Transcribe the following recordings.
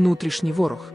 внутрішній ворог.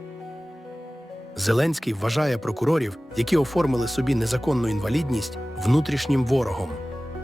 Зеленський вважає прокурорів, які оформили собі незаконну інвалідність, внутрішнім ворогом,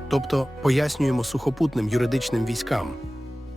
тобто пояснюємо сухопутним юридичним військам.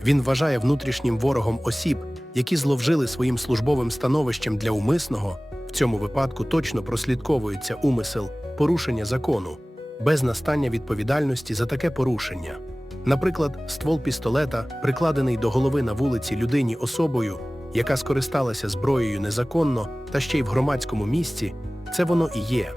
Він вважає внутрішнім ворогом осіб, які зловжили своїм службовим становищем для умисного, в цьому випадку точно прослідковується умисел порушення закону, без настання відповідальності за таке порушення. Наприклад, ствол пістолета, прикладений до голови на вулиці людині особою, яка скористалася зброєю незаконно та ще й в громадському місці, це воно і є.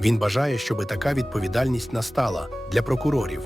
Він бажає, щоби така відповідальність настала для прокурорів,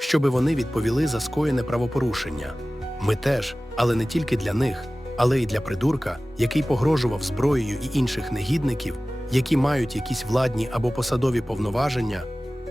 щоби вони відповіли за скоєне правопорушення. Ми теж, але не тільки для них, але й для придурка, який погрожував зброєю і інших негідників, які мають якісь владні або посадові повноваження,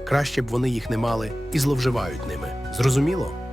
краще б вони їх не мали і зловживають ними. Зрозуміло?